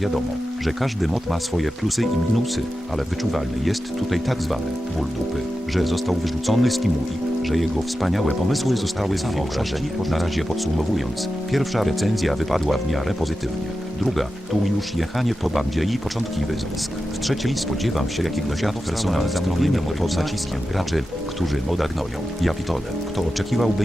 Wiadomo, że każdy mod ma swoje plusy i minusy, ale wyczuwalny jest tutaj tak zwany ból dupy, że został wyrzucony z Kimu i że jego wspaniałe pomysły zostały większości. Na razie podsumowując, pierwsza recenzja wypadła w miarę pozytywnie. Druga, tu już jechanie po bandzie i początki wyzwisk. W trzeciej spodziewam się jakiegoś personal zamówienia pod naciskiem graczy, którzy moda gnoją. Ja pitole, kto oczekiwałby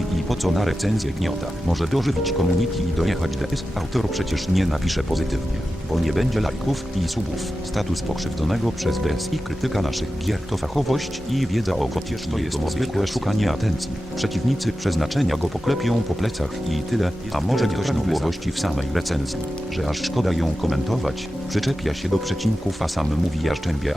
i po co na recenzję gniota? Może dożywić community i dojechać DS? Autor przecież nie napisze pozytywnie, bo nie będzie lajków i subów. Status pokrzywdzonego przez DS i krytyka naszych gier to fachowość i wiedza o kotiesz to jest zwykłe szukanie atencji. Przeciwnicy przeznaczenia go poklepią po plecach i tyle, a może ktoś na głowości w samej recenzji, że aż szkoda ją komentować, przyczepia się do przecinków, a sam mówi Jaszczębie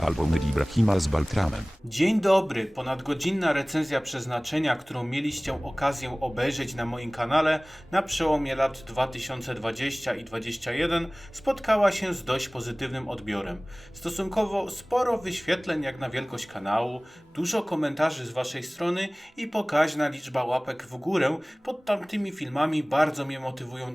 albo myli Ibrahima z Baltramem. Dzień dobry, ponadgodzinna recenzja przeznaczenia, którą mieliście okazję obejrzeć na moim kanale na przełomie lat 2020 i 2021 spotkała się z dość pozytywnym odbiorem. Stosunkowo sporo wyświetleń jak na wielkość kanału, dużo komentarzy z waszej strony i pokaźna liczba łapek w górę pod tamtymi filmami bardzo mnie motywują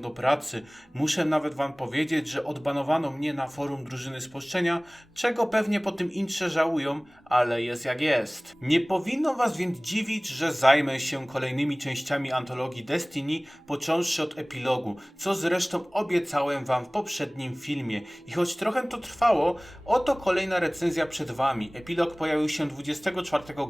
do pracy. Muszę nawet wam powiedzieć, że odbanowano mnie na forum drużyny sposzczenia, czego pewnie po tym intrze żałują, ale jest jak jest. Nie powinno was więc dziwić, że zajmę się kolejnymi częściami antologii Destiny, począwszy od epilogu, co zresztą obiecałem wam w poprzednim filmie. I choć trochę to trwało, oto kolejna recenzja przed wami. Epilog pojawił się 24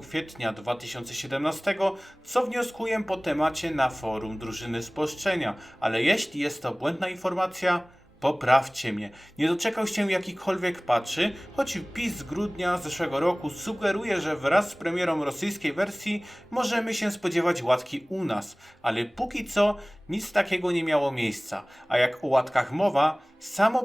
kwietnia 2017, co wnioskuję po temacie na forum drużyny sposzczenia. Ale jeśli jest to błędna informacja, Poprawcie mnie. Nie doczekał się jakichkolwiek patrzy, choć wpis z grudnia zeszłego roku sugeruje, że wraz z premierą rosyjskiej wersji możemy się spodziewać łatki u nas, ale póki co nic takiego nie miało miejsca. A jak o łatkach mowa, samo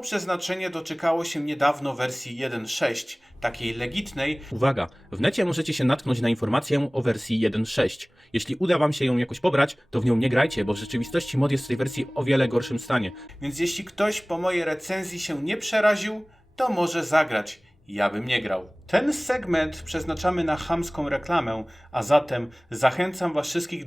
przeznaczenie doczekało się niedawno wersji 1.6, takiej legitnej, Uwaga, w necie możecie się natknąć na informację o wersji 1.6. Jeśli uda wam się ją jakoś pobrać, to w nią nie grajcie, bo w rzeczywistości mod jest w tej wersji o wiele gorszym stanie. Więc jeśli ktoś po mojej recenzji się nie przeraził, to może zagrać. Ja bym nie grał. Ten segment przeznaczamy na chamską reklamę, a zatem zachęcam Was wszystkich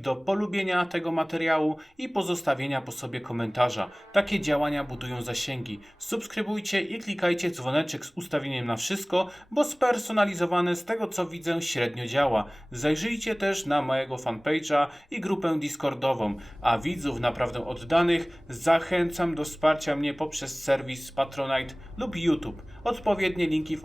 do polubienia tego materiału i pozostawienia po sobie komentarza. Takie działania budują zasięgi. Subskrybujcie i klikajcie dzwoneczek z ustawieniem na wszystko, bo spersonalizowane z tego co widzę średnio działa. Zajrzyjcie też na mojego fanpage'a i grupę Discordową, a widzów naprawdę oddanych zachęcam do wsparcia mnie poprzez serwis Patronite lub YouTube. Odpowiednie linki w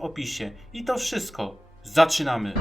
opisie. I to wszystko. Zaczynamy!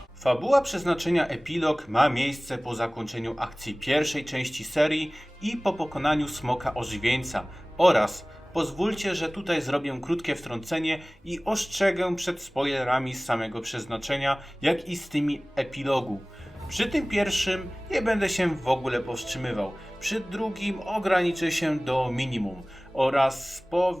Fabuła przeznaczenia epilog ma miejsce po zakończeniu akcji pierwszej części serii i po pokonaniu smoka ożywieńca. Oraz pozwólcie, że tutaj zrobię krótkie wtrącenie i ostrzegę przed spoilerami z samego przeznaczenia, jak i z tymi epilogu. Przy tym pierwszym nie będę się w ogóle powstrzymywał, przy drugim ograniczę się do minimum. Oraz po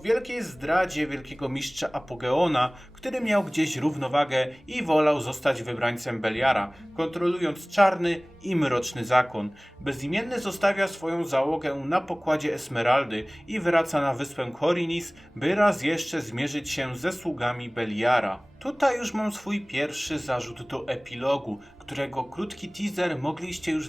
wielkiej zdradzie wielkiego mistrza Apogeona, który miał gdzieś równowagę i wolał zostać wybrańcem Beliara, kontrolując czarny i mroczny zakon. Bezimienny zostawia swoją załogę na pokładzie Esmeraldy i wraca na wyspę Korinis, by raz jeszcze zmierzyć się ze sługami Beliara. Tutaj już mam swój pierwszy zarzut do epilogu, którego krótki teaser mogliście już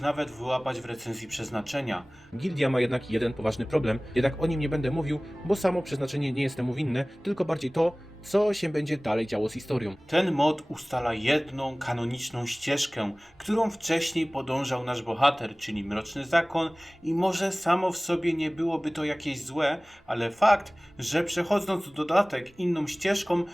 nawet wyłapać w recenzji przeznaczenia. Gildia ma jednak jeden poważny problem, jednak o nim nie będę mówił, bo samo przeznaczenie nie jest temu winne, tylko bardziej to, co się będzie dalej działo z historią. Ten mod ustala jedną kanoniczną ścieżkę, którą wcześniej podążał nasz bohater, czyli Mroczny Zakon i może samo w sobie nie byłoby to jakieś złe, ale fakt, że przechodząc dodatek inną ścieżką,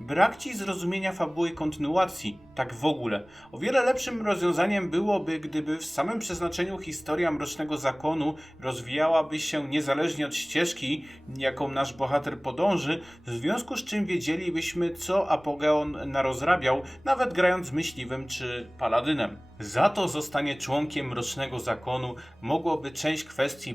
brak ci zrozumienia fabuły kontynuacji, tak w ogóle. O wiele lepszym rozwiązaniem byłoby, gdyby w samym przeznaczeniu historia Mrocznego Zakonu rozwijałaby się niezależnie od ścieżki, jaką nasz bohater podąży, w związku z czym wiedzielibyśmy, co Apogeon narozrabiał, nawet grając myśliwym czy paladynem. Za to zostanie członkiem Mrocznego Zakonu mogłoby część kwestii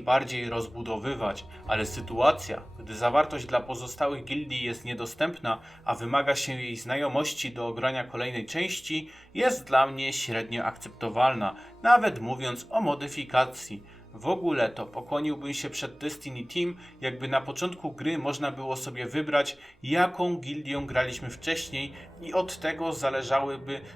bardziej rozbudowywać, ale sytuacja, gdy zawartość dla pozostałych gildii jest niedostępna, a wymaga się jej znajomości do ogrania kolejnej części, jest dla mnie średnio akceptowalna, nawet mówiąc o modyfikacji. W ogóle to pokłoniłbym się przed Destiny Team, jakby na początku gry można było sobie wybrać, jaką gildią graliśmy wcześniej i od tego zależałyby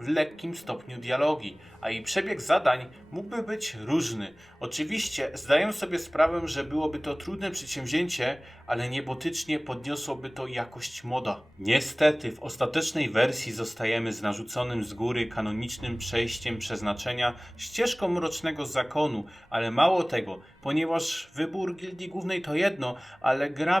w lekkim stopniu dialogi, a jej przebieg zadań mógłby być różny. Oczywiście zdaję sobie sprawę, że byłoby to trudne przedsięwzięcie, ale niebotycznie podniosłoby to jakość moda. Niestety w ostatecznej wersji zostajemy z narzuconym z góry kanonicznym przejściem przeznaczenia ścieżką mrocznego zakonu, ale mało tego, ponieważ wybór gildii głównej to jedno, ale gra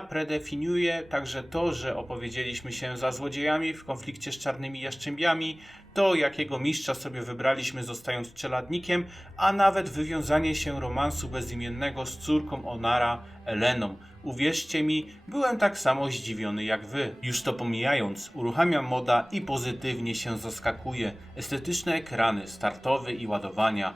predefiniuje także to, że opowiedzieliśmy się za złodziejami w konflikcie z czarnymi jaszczębiami, to jakiego mistrza sobie wybraliśmy zostając czeladnikiem, a nawet wywiązanie się romansu bezimiennego z córką Onara, Eleną. Uwierzcie mi, byłem tak samo zdziwiony jak wy. Już to pomijając, uruchamiam moda i pozytywnie się zaskakuje. Estetyczne ekrany, startowy i ładowania,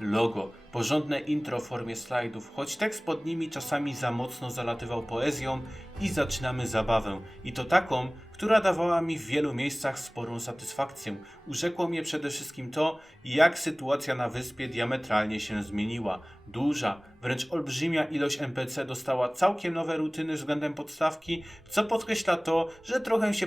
logo, porządne intro w formie slajdów, choć tekst pod nimi czasami za mocno zalatywał poezją i zaczynamy zabawę. I to taką, która dawała mi w wielu miejscach sporą satysfakcję. Urzekło mnie przede wszystkim to, jak sytuacja na wyspie diametralnie się zmieniła. Duża, wręcz olbrzymia ilość NPC dostała całkiem nowe rutyny względem podstawki, co podkreśla to, że trochę się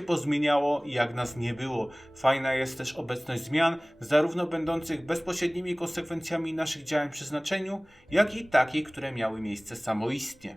pozmieniało, jak nas nie było. Fajna jest też obecność zmian, zarówno będących bezpośrednimi konsekwencjami naszych działań przy znaczeniu, jak i takich, które miały miejsce samoistnie.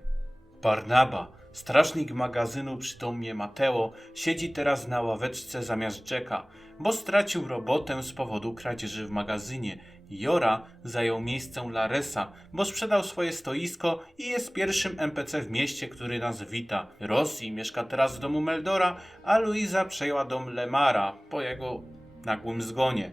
Barnaba, strażnik magazynu przytomnie Mateo, siedzi teraz na ławeczce zamiast Jacka, bo stracił robotę z powodu kradzieży w magazynie. Jora zajął miejsce Laresa, bo sprzedał swoje stoisko i jest pierwszym NPC w mieście, który nas wita. Rosji mieszka teraz w domu Meldora, a Luisa przejęła dom Lemara po jego nagłym zgonie.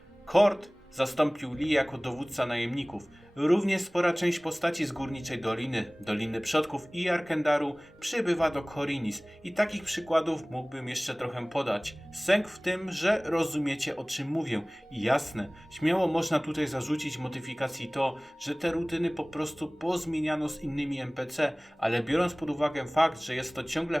Kord zastąpił Lee jako dowódca najemników. Również spora część postaci z Górniczej Doliny, Doliny Przodków i Arkendaru przybywa do Korinis i takich przykładów mógłbym jeszcze trochę podać. Sęk w tym, że rozumiecie o czym mówię i jasne, śmiało można tutaj zarzucić modyfikacji to, że te rutyny po prostu pozmieniano z innymi NPC, ale biorąc pod uwagę fakt, że jest to ciągle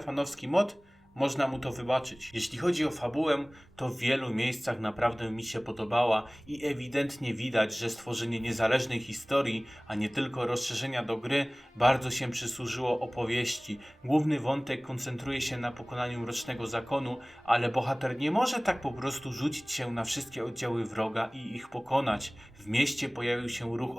fanowski mod, można mu to wybaczyć. Jeśli chodzi o fabułę, to w wielu miejscach naprawdę mi się podobała i ewidentnie widać, że stworzenie niezależnej historii, a nie tylko rozszerzenia do gry, bardzo się przysłużyło opowieści. Główny wątek koncentruje się na pokonaniu mrocznego zakonu, ale bohater nie może tak po prostu rzucić się na wszystkie oddziały wroga i ich pokonać. W mieście pojawił się ruch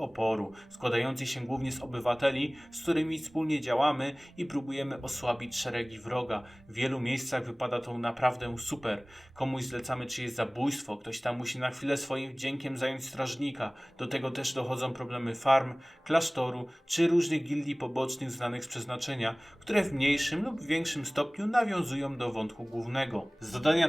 oporu, składający się głównie z obywateli, z którymi wspólnie działamy i próbujemy osłabić szeregi wroga. W wielu miejscach wypada to naprawdę super. Komuś zlecamy czyjeś zabójstwo, ktoś tam musi na chwilę swoim wdziękiem zająć strażnika. Do tego też dochodzą problemy farm, klasztoru czy różnych gildii pobocznych znanych z przeznaczenia, które w mniejszym lub większym stopniu nawiązują do wątku głównego. Zadania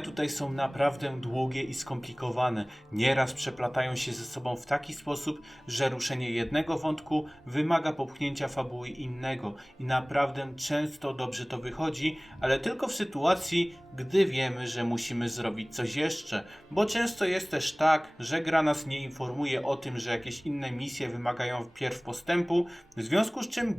tutaj są naprawdę długie i skomplikowane. Nieraz przeplatają się ze sobą w taki sposób, że ruszenie jednego wątku wymaga popchnięcia fabuły innego i naprawdę często dobrze to wychodzi, ale tylko w sytuacji, gdy wiemy, że musimy zrobić coś jeszcze, bo często jest też tak, że gra nas nie informuje o tym, że jakieś inne misje wymagają wpierw postępu, w związku z czym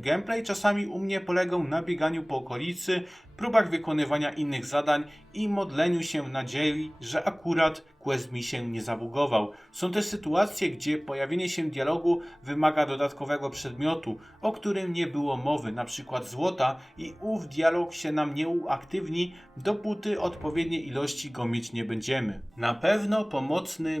gameplay czasami u mnie polegał na bieganiu po okolicy, próbach wykonywania innych zadań i modleniu się w nadziei, że akurat quest mi się nie zabugował. Są też sytuacje, gdzie pojawienie się dialogu wymaga dodatkowego przedmiotu, o którym nie było mowy, przykład złota i ów dialog się nam nie uaktywni, dopóty odpowiedniej ilości go mieć nie będziemy. Na pewno pomocny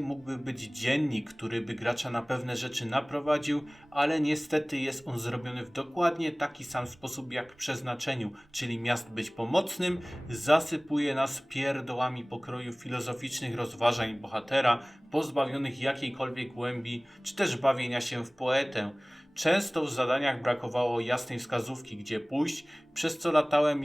mógłby być dziennik, który by gracza na pewne rzeczy naprowadził, ale niestety jest on zrobiony w dokładnie taki sam sposób jak w przeznaczeniu, czyli miast być pomocnym, zasypuje nas pierdołami pokroju filozoficznych rozważań bohatera, pozbawionych jakiejkolwiek głębi, czy też bawienia się w poetę. Często w zadaniach brakowało jasnej wskazówki, gdzie pójść, przez co latałem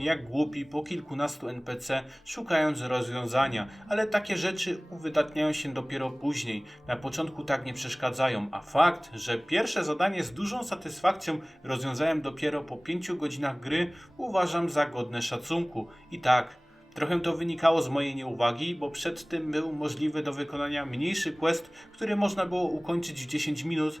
jak głupi po kilkunastu NPC, szukając rozwiązania, ale takie rzeczy uwydatniają się dopiero później. Na początku tak nie przeszkadzają, a fakt, że pierwsze zadanie z dużą satysfakcją rozwiązałem dopiero po 5 godzinach gry, uważam za godne szacunku. I tak, Trochę to wynikało z mojej nieuwagi, bo przed tym był możliwy do wykonania mniejszy quest, który można było ukończyć w 10 minut,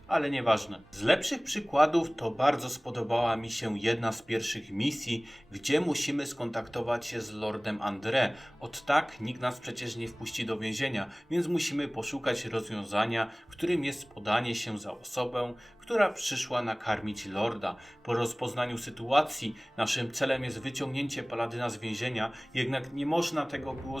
ale nieważne. Z lepszych przykładów to bardzo spodobała mi się jedna z pierwszych misji, gdzie musimy skontaktować się z Lordem André. Od tak nikt nas przecież nie wpuści do więzienia, więc musimy poszukać rozwiązania, którym jest podanie się za osobę, która przyszła nakarmić lorda. Po rozpoznaniu sytuacji naszym celem jest wyciągnięcie paladyna z więzienia, jednak nie można tego było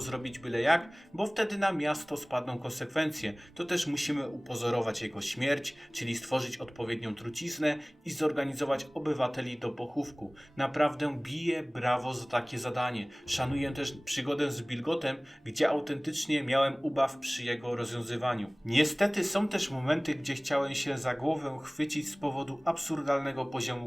zrobić byle jak, bo wtedy na miasto spadną konsekwencje. To też musimy upozorować jego śmierć, czyli stworzyć odpowiednią truciznę i zorganizować obywateli do pochówku. Naprawdę biję brawo za takie zadanie. Szanuję też przygodę z Bilgotem, gdzie autentycznie miałem ubaw przy jego rozwiązywaniu. Niestety są też momenty, gdzie chciałem się za głowę chwycić z powodu absurdalnego poziomu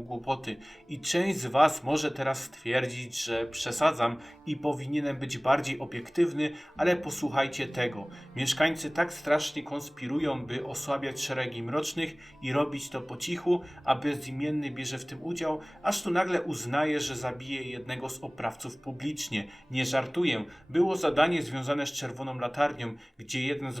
głupoty i część z Was może teraz stwierdzić, że przesadzam i powinienem być bardziej obiektywny, ale posłuchajcie tego. Mieszkańcy tak strasznie konspirują, by osłabiać szeregi mrocznych i robić to po cichu, a bezimienny bierze w tym udział, aż tu nagle uznaje, że zabije jednego z oprawców publicznie. Nie żartuję. Było zadanie związane z czerwoną latarnią, gdzie jeden z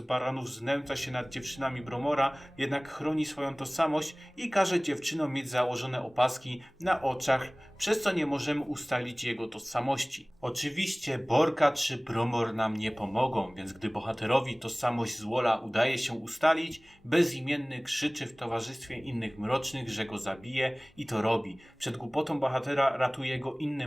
baranów znęca się nad dziewczynami Bromora, jednak chroni swoją tożsamość i każe dziewczynom mieć założone opaski na oczach, przez co nie możemy ustalić jego tożsamości. Oczywiście Borka czy Bromor nam nie pomogą, więc gdy bohaterowi tożsamość Złola udaje się ustalić, bezimienny krzyczy w towarzystwie innych mrocznych, że go zabije i to robi. Przed głupotą bohatera ratuje go inny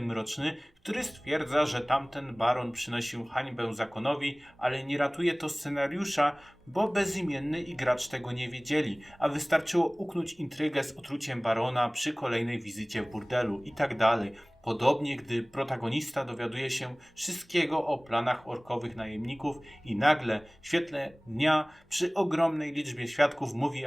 mroczny, który stwierdza, że tamten baron przynosił hańbę zakonowi, ale nie ratuje to scenariusza, bo bezimienny i gracz tego nie wiedzieli, a wystarczyło uknąć intrygę z otruciem barona przy kolejnej wizycie w burdelu i tak dalej. Podobnie, gdy protagonista dowiaduje się wszystkiego o planach orkowych najemników i nagle, w świetle dnia, przy ogromnej liczbie świadków mówi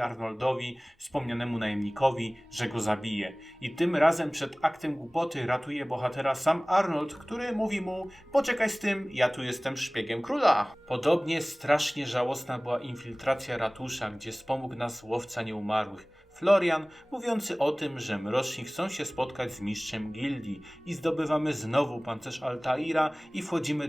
Arnoldowi, wspomnianemu najemnikowi, że go zabije. I tym razem przed aktem głupoty ratuje bohatera sam Arnold, który mówi mu, poczekaj z tym, ja tu jestem szpiegiem króla. Podobnie strasznie żałosna była infiltracja ratusza, gdzie wspomógł nas łowca nieumarłych. Florian, mówiący o tym, że mroczni chcą się spotkać z mistrzem gildii i zdobywamy znowu pancerz Altaira i wchodzimy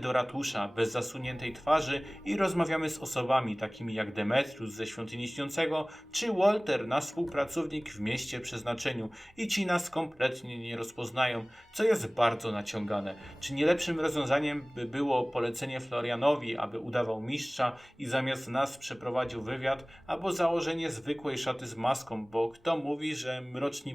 do ratusza bez zasuniętej twarzy i rozmawiamy z osobami takimi jak Demetrius ze Świątyni Śniącego czy Walter, nasz współpracownik w mieście przeznaczeniu i ci nas kompletnie nie rozpoznają, co jest bardzo naciągane. Czy nie lepszym rozwiązaniem by było polecenie Florianowi, aby udawał mistrza i zamiast nas przeprowadził wywiad, albo założenie zwykłej szaty z maską, bo kto mówi, że mroczni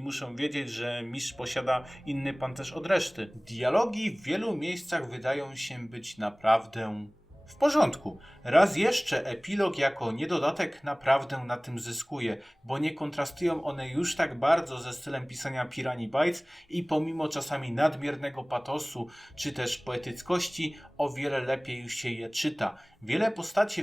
muszą wiedzieć, że mistrz posiada inny pancerz od reszty? Dialogi w wielu miejscach wydają się być naprawdę w porządku. Raz jeszcze epilog jako niedodatek naprawdę na tym zyskuje, bo nie kontrastują one już tak bardzo ze stylem pisania Pirani Bytes i pomimo czasami nadmiernego patosu czy też poetyckości, o wiele lepiej już się je czyta. Wiele postaci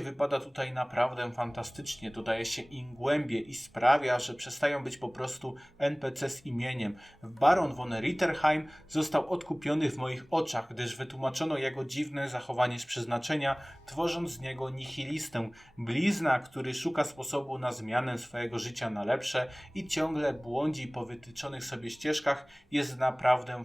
wypada tutaj naprawdę fantastycznie, dodaje się im głębie i sprawia, że przestają być po prostu NPC z imieniem. Baron von Ritterheim został odkupiony w moich oczach, gdyż wytłumaczono jego dziwne zachowanie z przeznaczenia, tworząc z niego nihilistę, blizna, który szuka sposobu na zmianę swojego życia na lepsze i ciągle błądzi po wytyczonych sobie ścieżkach, jest naprawdę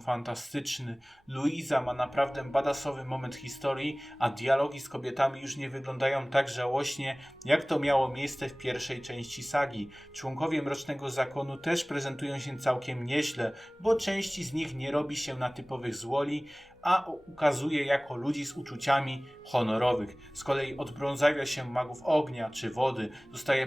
fantastyczny. Luiza ma naprawdę badasowy moment historii, a dialogi z kobietami już nie wyglądają tak żałośnie, jak to miało miejsce w pierwszej części sagi. Członkowie Mrocznego Zakonu też prezentują się całkiem nieźle, bo części z nich nie robi się na typowych złoli, a ukazuje jako ludzi z uczuciami honorowych. Z kolei odbrązawia się magów ognia czy wody, zostaje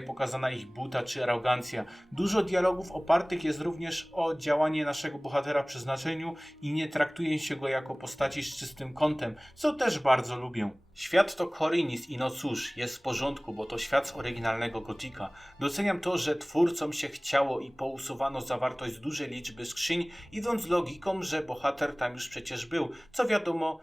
pokazana ich buta czy arogancja. Dużo dialogów opartych jest również o działanie naszego bohatera przeznaczeniu i nie traktuje się go jako postaci z czystym kątem, co też bardzo lubię. Świat to Korinis i no cóż, jest w porządku, bo to świat z oryginalnego Gotika. Doceniam to, że twórcom się chciało i pousuwano zawartość dużej liczby skrzyń, idąc logiką, że bohater tam już przecież był, co wiadomo,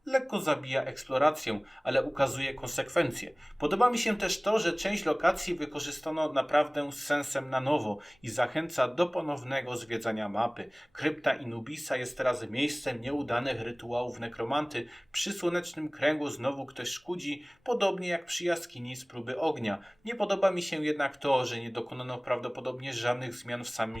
lekko zabija eksplorację, ale ukazuje konsekwencje. Podoba mi się też to, że część lokacji wykorzystano naprawdę z sensem na nowo i zachęca do ponownego zwiedzania mapy. Krypta Inubisa jest teraz miejscem nieudanych rytuałów nekromanty. Przy słonecznym kręgu znowu ktoś szkudzi, podobnie jak przy jaskini z próby ognia. Nie podoba mi się jednak to, że nie dokonano prawdopodobnie żadnych zmian w samym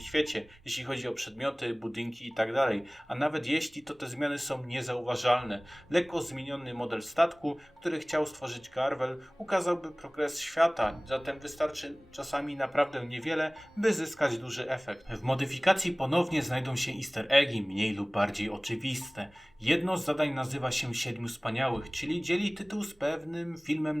świecie, jeśli chodzi o przedmioty, budynki itd. A nawet jeśli, to te zmiany są niezauważalne. Lekko zmieniony model statku, który chciał stworzyć Garvel, ukazałby progres świata, zatem wystarczy czasami naprawdę niewiele, by zyskać duży efekt. W modyfikacji ponownie znajdą się easter eggi, mniej lub bardziej oczywiste. Jedno z zadań nazywa się Siedmiu Wspaniałych, czyli dzieli tytuł tu z pewnym filmem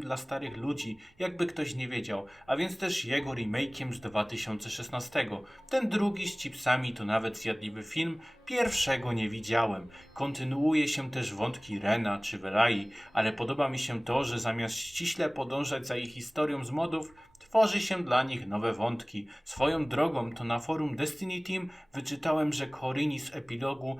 dla starych ludzi, jakby ktoś nie wiedział, a więc też jego remake'iem z 2016. Ten drugi z chipsami to nawet zjadliwy film, pierwszego nie widziałem. Kontynuuje się też wątki Rena czy Verai, ale podoba mi się to, że zamiast ściśle podążać za ich historią z modów, tworzy się dla nich nowe wątki. Swoją drogą to na forum Destiny Team wyczytałem, że Korini z epilogu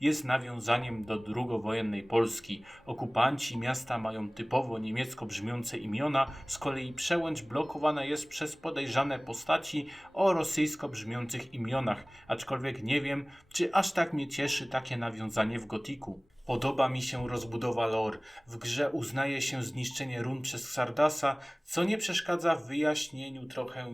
jest nawiązaniem do drugowojennej Polski. Okupanci miasta mają typowo niemiecko brzmiące imiona, z kolei przełęcz blokowana jest przez podejrzane postaci o rosyjsko brzmiących imionach, aczkolwiek nie wiem, czy aż tak mnie cieszy takie nawiązanie w gotiku. Podoba mi się rozbudowa lore. W grze uznaje się zniszczenie run przez Xardasa, co nie przeszkadza w wyjaśnieniu trochę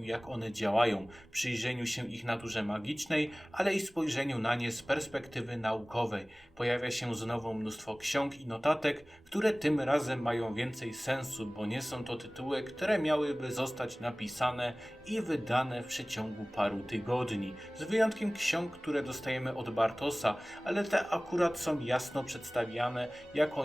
jak one działają, przyjrzeniu się ich naturze magicznej, ale i spojrzeniu na nie z perspektywy naukowej. Pojawia się znowu mnóstwo ksiąg i notatek, które tym razem mają więcej sensu, bo nie są to tytuły, które miałyby zostać napisane i wydane w przeciągu paru tygodni. Z wyjątkiem ksiąg, które dostajemy od Bartosa, ale te akurat są jasno przedstawiane jako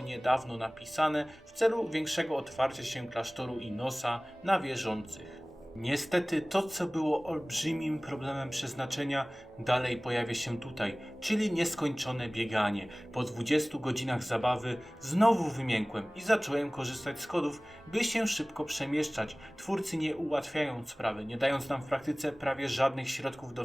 niedawno napisane w celu większego otwarcia się klasztoru i nosa na wierzących. Niestety to, co było olbrzymim problemem przeznaczenia, dalej pojawia się tutaj, czyli nieskończone bieganie. Po 20 godzinach zabawy znowu wymiękłem i zacząłem korzystać z kodów, by się szybko przemieszczać. Twórcy nie ułatwiają sprawy, nie dając nam w praktyce prawie żadnych środków do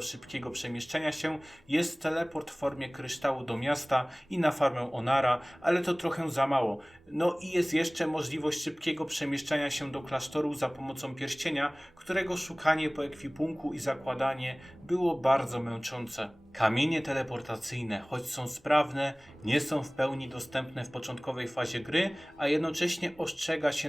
szybkiego przemieszczania się. Jest teleport w formie kryształu do miasta i na farmę Onara, ale to trochę za mało. No i jest jeszcze możliwość szybkiego przemieszczania się do klasztoru za pomocą pierścienia, którego szukanie po ekwipunku i zakładanie było bardzo męczące. Kamienie teleportacyjne, choć są sprawne, nie są w pełni dostępne w początkowej fazie gry, a jednocześnie ostrzega się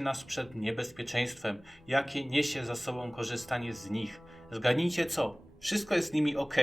nas przed niebezpieczeństwem, jakie niesie za sobą korzystanie z nich. Zgadnijcie co? Wszystko jest z nimi ok.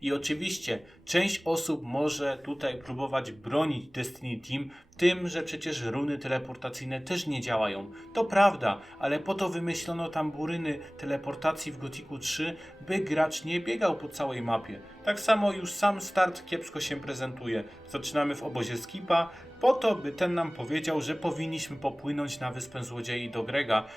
I oczywiście część osób może tutaj próbować bronić Destiny Team tym, że przecież runy teleportacyjne też nie działają. To prawda, ale po to wymyślono tam buryny teleportacji w Gothicu 3, by gracz nie biegał po całej mapie. Tak samo już sam start kiepsko się prezentuje. Zaczynamy w obozie Skipa, po to, by ten nam powiedział, że powinniśmy popłynąć na wyspę złodziei do Grega,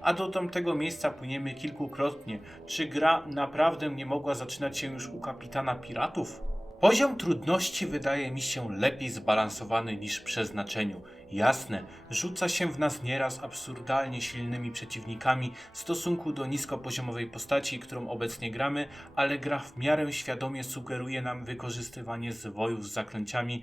a do tamtego miejsca płyniemy kilkukrotnie. Czy gra naprawdę nie mogła zaczynać się już u kapitana piratów? Poziom trudności wydaje mi się lepiej zbalansowany niż przeznaczeniu. Jasne, rzuca się w nas nieraz absurdalnie silnymi przeciwnikami w stosunku do niskopoziomowej postaci, którą obecnie gramy, ale gra w miarę świadomie sugeruje nam wykorzystywanie zwojów z zaklęciami,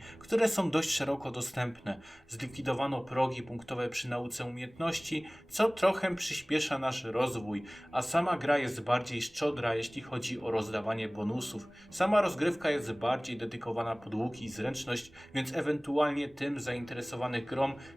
które są dość szeroko dostępne. Zlikwidowano progi punktowe przy nauce umiejętności, co trochę przyspiesza nasz rozwój, a sama gra jest bardziej szczodra, jeśli chodzi o rozdawanie bonusów. Sama rozgrywka jest bardziej dedykowana pod łuki i zręczność, więc ewentualnie tym zainteresowanych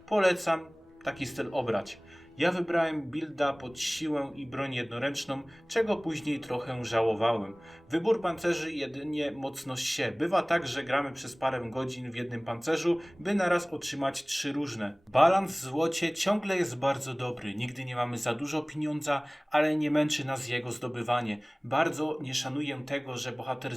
polecam taki styl obrać. Ja wybrałem builda pod siłę i broń jednoręczną, czego później trochę żałowałem. Wybór pancerzy jedynie mocność się. Bywa tak, że gramy przez parę godzin w jednym pancerzu, by naraz otrzymać trzy różne. Balans w złocie ciągle jest bardzo dobry. Nigdy nie mamy za dużo pieniądza, ale nie męczy nas jego zdobywanie. Bardzo nie szanuję tego, że bohater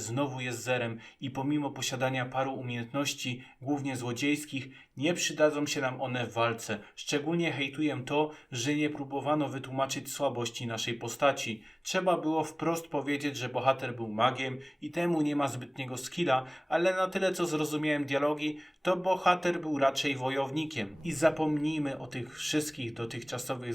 znowu jest zerem i pomimo posiadania paru umiejętności, głównie złodziejskich, nie przydadzą się nam one w walce. Szczególnie hejtuję to, że nie próbowano wytłumaczyć słabości naszej postaci. Trzeba było wprost powiedzieć, że bohater był magiem i temu nie ma zbytniego skilla, ale na tyle co zrozumiałem dialogi, to bohater był raczej wojownikiem. I zapomnijmy o tych wszystkich dotychczasowych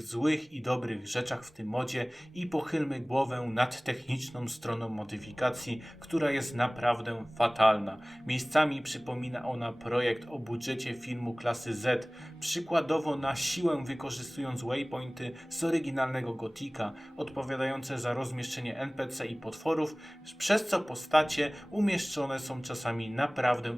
złych i dobrych rzeczach w tym modzie i pochylmy głowę nad techniczną stroną modyfikacji, która jest naprawdę fatalna. Miejscami przypomina ona projekt o budżecie filmu klasy Z, przykładowo na siłę wykorzystując waypointy z oryginalnego Gotika, odpowiadające za rozmieszczenie NPC i potworów, przez co postacie umieszczone są czasami naprawdę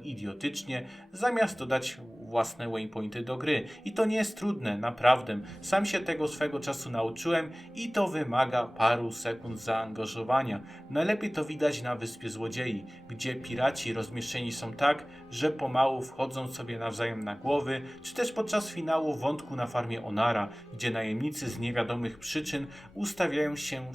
idiotycznie, zamiast dodać własne waypointy do gry. I to nie jest trudne, naprawdę. Sam się tego swego czasu nauczyłem i to wymaga paru sekund zaangażowania. Najlepiej to widać na Wyspie Złodziei, gdzie piraci rozmieszczeni są tak, że pomału wchodzą sobie nawzajem na głowy, czy też podczas finału wątku na farmie Onara, gdzie najemnicy z niewiadomych przyczyn ustawiają się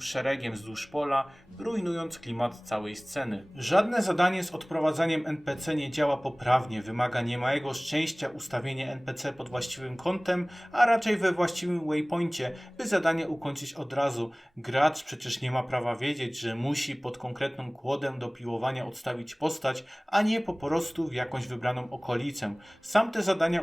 szeregiem wzdłuż pola, rujnując klimat całej sceny. Żadne zadanie z odprowadzaniem NPC nie działa poprawnie, wymaga niemałego szczęścia szczęścia ustawienie NPC pod właściwym kątem, a raczej we właściwym waypoincie, by zadanie ukończyć od razu. Gracz przecież nie ma prawa wiedzieć, że musi pod konkretną kłodę do piłowania odstawić postać, a nie po prostu w jakąś wybraną okolicę. Sam te zadania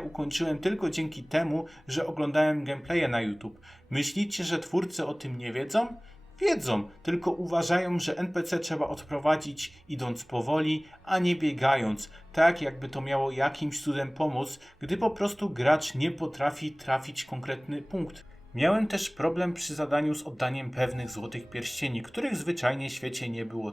ukończyłem tylko dzięki temu, że oglądałem gameplaye na YouTube. Myślicie, że twórcy o tym nie wiedzą? Wiedzą, tylko uważają, że NPC trzeba odprowadzić idąc powoli, a nie biegając, tak jakby to miało jakimś cudem pomóc, gdy po prostu gracz nie potrafi trafić konkretny punkt. Miałem też problem przy zadaniu z oddaniem pewnych złotych pierścieni, których zwyczajnie w świecie nie było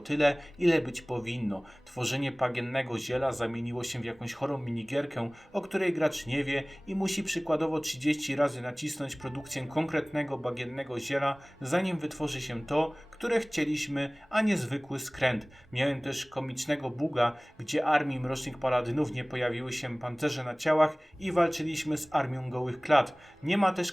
tyle, ile być powinno. Tworzenie bagiennego ziela zamieniło się w jakąś chorą minigierkę, o której gracz nie wie i musi przykładowo 30 razy nacisnąć produkcję konkretnego bagiennego ziela, zanim wytworzy się to, które chcieliśmy, a nie zwykły skręt. Miałem też komicznego buga, gdzie armii mrocznych paladynów nie pojawiły się pancerze na ciałach i walczyliśmy z armią gołych klat. Nie ma też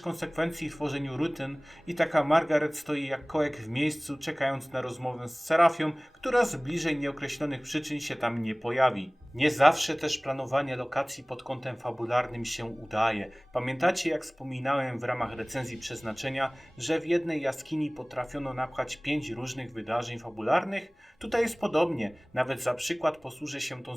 konsekwencji w tworzeniu rutyn i taka Margaret stoi jak kołek w miejscu, czekając na rozmowę z Serafią, która z bliżej nieokreślonych przyczyn się tam nie pojawi. Nie zawsze też planowanie lokacji pod kątem fabularnym się udaje. Pamiętacie, jak wspominałem w ramach recenzji przeznaczenia, że w jednej jaskini potrafiono napchać pięć różnych wydarzeń fabularnych? Tutaj jest podobnie. Nawet za przykład posłużę się tą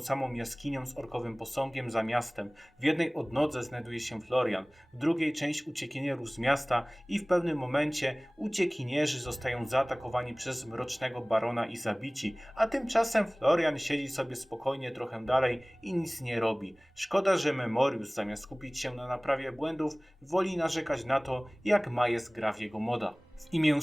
samą jaskinią z orkowym posągiem za miastem. W jednej odnodze znajduje się Florian, w drugiej część uciekinierów z miasta i w pewnym momencie uciekinierzy zostają zaatakowani przez mrocznego barona i zabici, a tymczasem Florian siedzi sobie spokojnie trochę dalej i nic nie robi. Szkoda, że Memorius zamiast skupić się na naprawie błędów, woli narzekać na to, jak ma jest gra w jego moda. W imię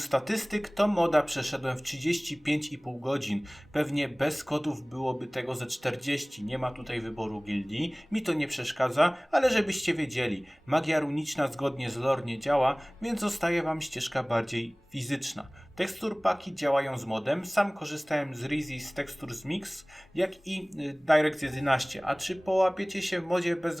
statystyk to moda przeszedłem w 35,5 godzin. Pewnie bez kodów byłoby tego ze 40. Nie ma tutaj wyboru gildii. Mi to nie przeszkadza, ale żebyście wiedzieli, magia runiczna zgodnie z lore nie działa, więc zostaje wam ścieżka bardziej fizyczna. Tekstur paki działają z modem. Sam korzystałem z Rizy z tekstur z Mix, jak i y, DirectX 11. A czy połapiecie się w modzie bez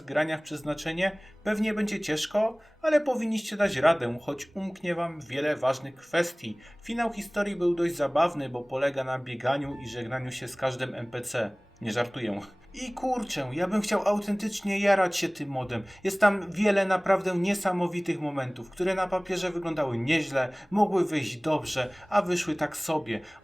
grania w przeznaczenie? Pewnie będzie ciężko, ale powinniście dać radę, choć umknie wam wiele ważnych kwestii. Finał historii był dość zabawny, bo polega na bieganiu i żegnaniu się z każdym NPC. Nie żartuję. I kurczę, ja bym chciał autentycznie jarać się tym modem. Jest tam wiele naprawdę niesamowitych momentów, które na papierze wyglądały nieźle, mogły wyjść dobrze, a wyszły tak sobie.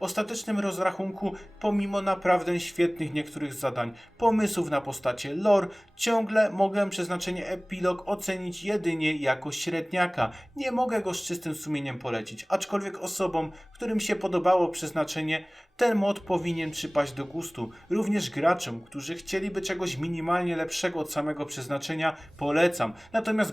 Ostatecznym rozrachunku, pomimo naprawdę świetnych niektórych zadań, pomysłów na postacie lore, ciągle mogę przeznaczenie epilog ocenić jedynie jako średniaka. Nie mogę go z czystym sumieniem polecić, aczkolwiek osobom, którym się podobało przeznaczenie, ten mod powinien przypaść do gustu. Również graczom, którzy chcieliby czegoś minimalnie lepszego od samego przeznaczenia, polecam. Natomiast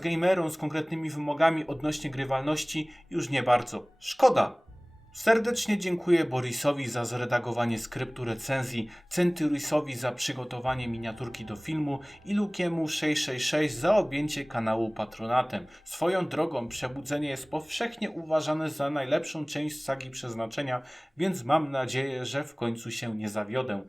gamerom z konkretnymi wymogami odnośnie grywalności już nie bardzo. Szkoda! Serdecznie dziękuję Borisowi za zredagowanie skryptu recenzji, Centurisowi za przygotowanie miniaturki do filmu i Lukiemu 666 za objęcie kanału patronatem. Swoją drogą Przebudzenie jest powszechnie uważane za najlepszą część sagi przeznaczenia, więc mam nadzieję, że w końcu się nie zawiodę.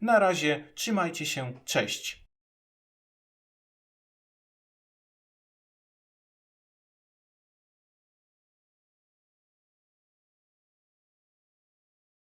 Na razie trzymajcie się, cześć!